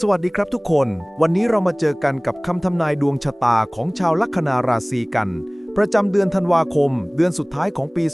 สวัสดีครับทุกคน วันนี้เรามาเจอกันกับคำทำนายดวงชะตาของชาวลัคนาราศีกัน ประจำเดือนธันวาคม เดือนสุดท้ายของปี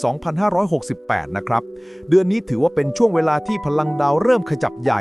2568 นะครับ เดือนนี้ถือว่าเป็นช่วงเวลาที่พลังดาวเริ่มขจับใหญ่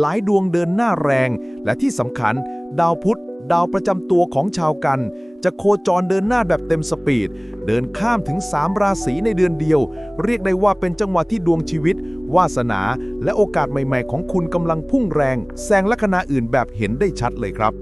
หลายดวงเดินหน้าแรง และที่สำคัญ ดาวพุธดาวประจำตัวของชาวกัน จะโคจรเดินหน้าแบบเต็มสปีด เดินข้ามถึง 3 ราศีในเดือนเดียว เรียกได้ว่าเป็นจังหวะที่ดวงชีวิต วาสนา และโอกาสใหม่ๆ ของคุณกำลังพุ่งแรงแซงลัคนาอื่นแบบเห็นได้ชัดเลยครับ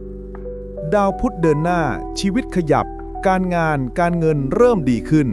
ดาวพุธเดินหน้า ชีวิตขยับ การงาน การเงินเริ่มดีขึ้น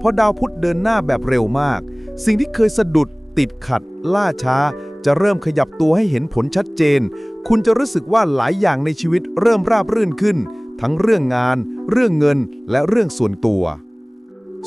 พราะดาวพุธเดินหน้าแบบเร็วมาก สิ่งที่เคยสะดุด ติดขัด ล่าช้า จะเริ่มขยับตัวให้เห็นผลชัดเจน คุณจะรู้สึกว่าหลายอย่างในชีวิตเริ่มราบรื่นขึ้น ทั้งเรื่องงาน เรื่องเงิน และเรื่องส่วนตัว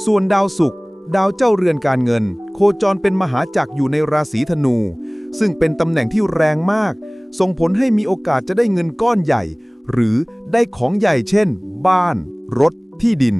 ส่วนดาวศุกร์ ดาวเจ้าเรือนการเงิน โคจรเป็นมหาจักรอยู่ในราศีธนู ซึ่งเป็นตำแหน่งที่แรงมาก ส่งผลให้มีโอกาสจะได้เงินก้อนใหญ่ หรือได้ของใหญ่เช่น บ้าน รถ ที่ดิน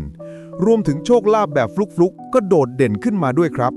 รวมถึงโชคลาภแบบฟลุกๆ ก็โดดเด่นขึ้นมาด้วยครับ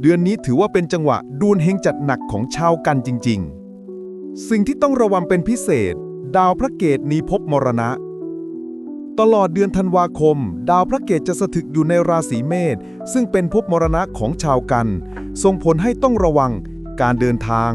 เดือนนี้ถือว่าเป็นจังหวะดวลเฮงจัดหนักของชาวกันจริง ๆ สิ่งที่ต้องระวังเป็นพิเศษ ดาวพระเกตนีพบมรณะ ตลอดเดือนธันวาคม ดาวพระเกตจะสถิตอยู่ในราศีเมษซึ่งเป็นภพมรณะของชาวกัน ส่งผลให้ต้องระวัง การเดินทาง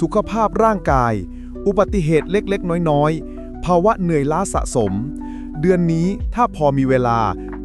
สุขภาพร่างกาย อุบัติเหตุเล็กๆ น้อยๆ ภาวะเหนื่อยล้าสะสม เดือนนี้ถ้าพอมีเวลา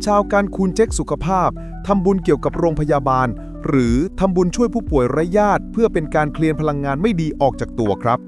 ชาวการคูณเช็คสุขภาพทำบุญเกี่ยวกับโรงพยาบาล หรือทำบุญช่วยผู้ป่วยไร้ญาติ เพื่อเป็นการเคลียร์พลังงานไม่ดีออกจากตัวครับ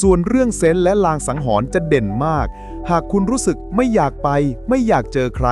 ส่วนเรื่องเซนส์และลางสังหรณ์จะเด่นมาก หากคุณรู้สึกไม่อยากไป ไม่อยากเจอใคร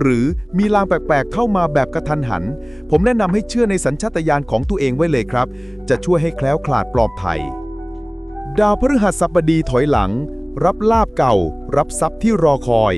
หรือมีลางแปลกๆเข้ามาแบบกระทันหัน ผมแนะนำให้เชื่อในสัญชาตญาณของตัวเองไว้เลยครับ จะช่วยให้แคล้วคลาดปลอดภัย ดาวพฤหัสบดีถอยหลัง รับลาบเก่า รับทรัพย์ที่รอคอย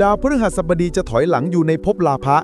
ดาวพฤหัสบดีจะถอยหลังอยู่ในภพลาภะ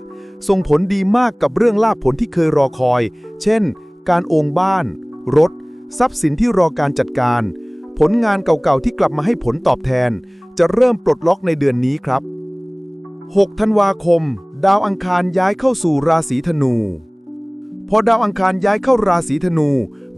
ส่งผลดีมากกับเรื่องลาภผลที่เคยรอคอย เช่น การโองบ้าน รถ ทรัพย์สินที่รอการจัดการ ผลงานเก่าๆที่กลับมาให้ผลตอบแทน จะเริ่มปลดล็อกในเดือนนี้ครับ 6 ธันวาคม ดาวอังคารย้ายเข้าสู่ราศีธนู พอดาวอังคารย้ายเข้าราศีธนู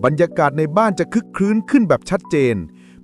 บรรยากาศในบ้านจะคึกครื้นขึ้นแบบชัดเจน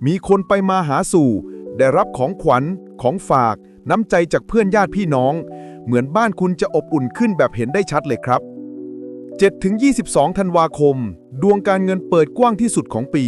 มีคนไปมาหาสู่ ได้รับของขวัญ ของฝาก น้ำใจจากเพื่อนญาติพี่น้อง เหมือนบ้านคุณจะอบอุ่นขึ้นแบบเห็นได้ชัดเลยครับ 7-22 ธันวาคม ดวงการเงินเปิดกว้างที่สุดของปี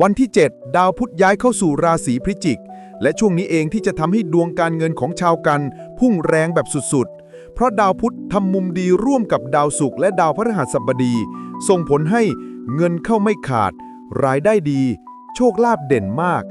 วันที่ 7 ดาวพุธย้ายเข้าสู่ราศีพฤศจิก และช่วงนี้เองที่จะทำให้ดวงการเงินของชาวกัน พุ่งแรงแบบสุดๆ เพราะดาวพุธทำมุมดีร่วมกับดาวศุกร์และดาวพฤหัสบดี ส่งผลให้เงินเข้าไม่ขาด รายได้ดี โชคลาภเด่นมาก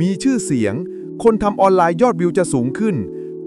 มีชื่อเสียง คนทำออนไลน์ยอดวิวจะสูงขึ้น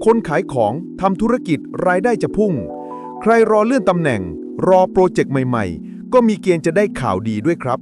คนขายของทำธุรกิจรายได้จะพุ่ง ใครรอเลื่อนตำแหน่ง รอโปรเจกต์ใหม่ๆ ก็มีเกณฑ์จะได้ข่าวดีด้วยครับ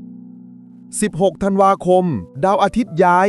16 ธันวาคม ดาวอาทิตย์ย้าย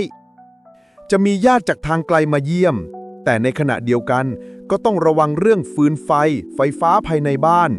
จะมีญาติจากทางไกลมาเยี่ยม แต่ในขณะเดียวกันก็ต้องระวังเรื่องฟืนไฟ ไฟฟ้าภายในบ้าน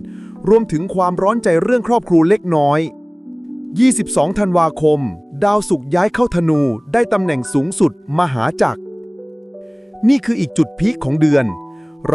รวมถึงความร้อนใจเรื่องครอบครัวเล็กน้อย 22 ธันวาคม ดาวศุกร์ย้ายเข้าธนูได้ตำแหน่งสูงสุดมหาจักร นี่คืออีกจุดพีคของเดือน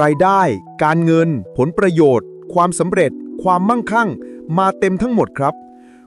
รายได้ การเงิน ผลประโยชน์ ความสำเร็จ ความมั่งคั่ง มาเต็มทั้งหมดครับ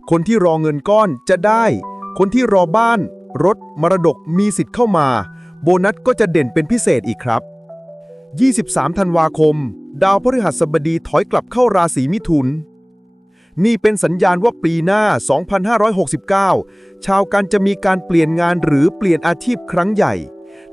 คนที่รอเงินก้อนจะได้ คนที่รอบ้าน รถ มรดกมีสิทธิ์เข้ามา โบนัสก็จะเด่นเป็นพิเศษอีกครับ 23 ธันวาคม ดาวพฤหัสบดีถอยกลับเข้าราศีมิถุนนี่เป็นสัญญาณว่าปีหน้า 2569 ชาวกันจะมีการเปลี่ยนงานหรือเปลี่ยนอาชีพครั้งใหญ่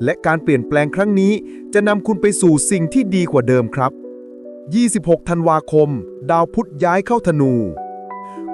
และการเปลี่ยนแปลงครั้งนี้ จะนำคุณไปสู่สิ่งที่ดีกว่าเดิมครับ 26 ธันวาคม ดาวพุธย้ายเข้าธนู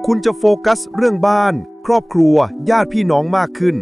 คุณจะโฟกัสเรื่องบ้าน ครอบครัว ญาติพี่น้องมากขึ้น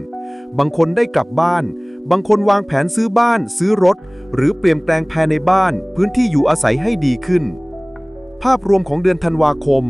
บางคนได้กลับบ้าน บางคนวางแผนซื้อบ้าน ซื้อรถ หรือเปลี่ยนแปลงภายในบ้าน พื้นที่อยู่อาศัยให้ดีขึ้น ภาพรวมของเดือนธันวาคม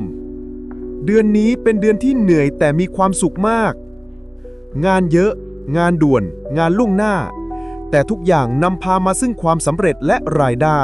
เดือนนี้เป็นเดือนที่เหนื่อยแต่มีความสุขมาก งานเยอะ งานด่วน งานล่วงหน้า แต่ทุกอย่างนำพามาซึ่งความสำเร็จและรายได้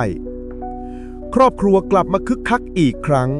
ครอบครัวกลับมาคึกคักอีกครั้ง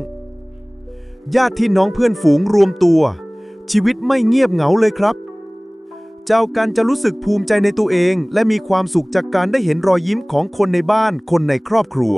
ญาติที่น้องเพื่อนฝูงรวมตัว ชีวิตไม่เงียบเหงาเลยครับ เจ้ากันจะรู้สึกภูมิใจในตัวเอง และมีความสุขจากการได้เห็นรอยยิ้มของคนในบ้านคนในครอบครัว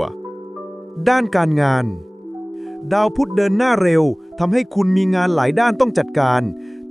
ด้านการงาน ดาวพุธเดินหน้าเร็วทำให้คุณมีงานหลายด้านต้องจัดการ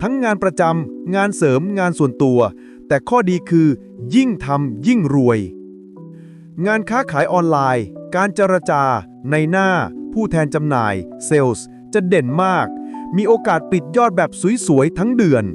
ทั้งงานประจำงานเสริมงานส่วนตัว แต่ข้อดีคือ ยิ่งทำยิ่งรวย งานค้าขายออนไลน์ การเจรจา ในหน้า ผู้แทนจำหน่าย เซลส์ จะเด่นมาก มีโอกาสปิดยอดแบบสวยๆ ทั้งเดือน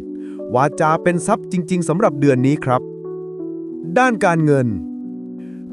วาจาเป็นทรัพย์จริง ๆสำหรับเดือนนี้ครับ ด้านการเงิน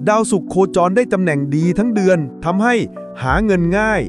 ดาวศุกร์โคจรได้ตำแหน่งดีทั้งเดือนทำให้หาเงินง่าย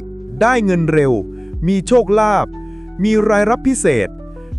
ได้เงินเร็ว มีโชคลาภมีรายรับพิเศษ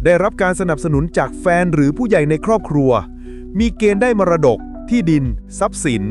ได้รับการสนับสนุนจากแฟนหรือผู้ใหญ่ในครอบครัว มีเกณฑ์ได้มรดก ที่ดิน ทรัพย์สิน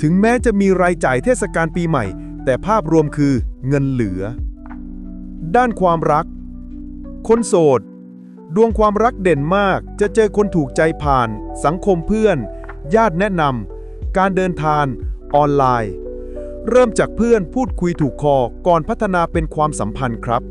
ถึงแม้จะมีรายจ่ายเทศกาลปีใหม่ แต่ภาพรวมคือเงินเหลือ ด้านความรัก คนโสด ดวงความรักเด่นมากจะเจอคนถูกใจผ่าน สังคมเพื่อน ญาติแนะนำการเดินทางออนไลน์ เริ่มจากเพื่อนพูดคุยถูกคอก่อนพัฒนาเป็นความสัมพันธ์ครับ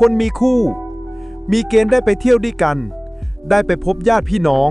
คนมีคู่ มีเกณฑ์ได้ไปเที่ยวด้วยกัน ได้ไปพบญาติพี่น้อง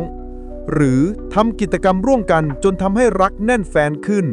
หรือทำกิจกรรมร่วมกันจนทำให้รักแน่นแฟนขึ้น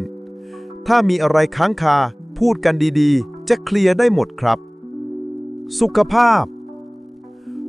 ถ้ามีอะไรค้างคา พูดกันดีๆ จะเคลียร์ได้หมดครับ สุขภาพ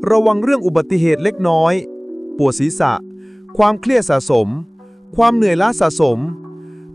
ระวังเรื่องอุบัติเหตุเล็กน้อย ปวดศีรษะ ความเครียดสะสม ความเหนื่อยล้าสะสม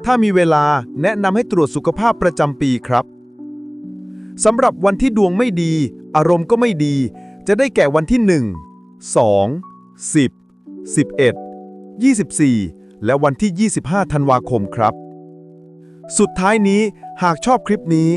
ถ้ามีเวลาแนะนำให้ตรวจสุขภาพประจำปีครับสำหรับวันที่ดวงไม่ดี อารมณ์ก็ไม่ดี จะได้แก่วันที่ 1 2 10 11 24 และวันที่ 25 ธันวาคมครับ สุดท้ายนี้หากชอบคลิปนี้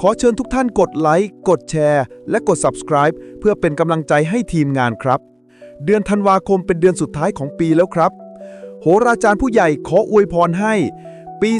ขอเชิญทุกท่านกดไลค์ กดแชร์ และกด Subscribe เพื่อเป็นกำลังใจให้ทีมงานครับ เดือนธันวาคมเป็นเดือนสุดท้ายของปีแล้วครับ โหราจารย์ผู้ใหญ่ขออวยพรให้ ปี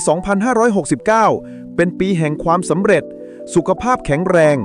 2569 เป็นปีแห่งความสำเร็จ สุขภาพแข็งแรง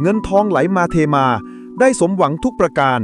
เงินทองไหลมาเทมา ได้สมหวังทุกประการ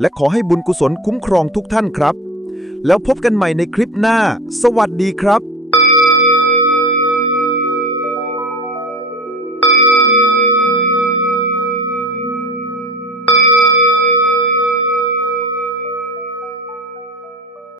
และขอให้บุญกุศลคุ้มครองทุกท่านครับ แล้วพบกันใหม่ในคลิปหน้า สวัสดีครับ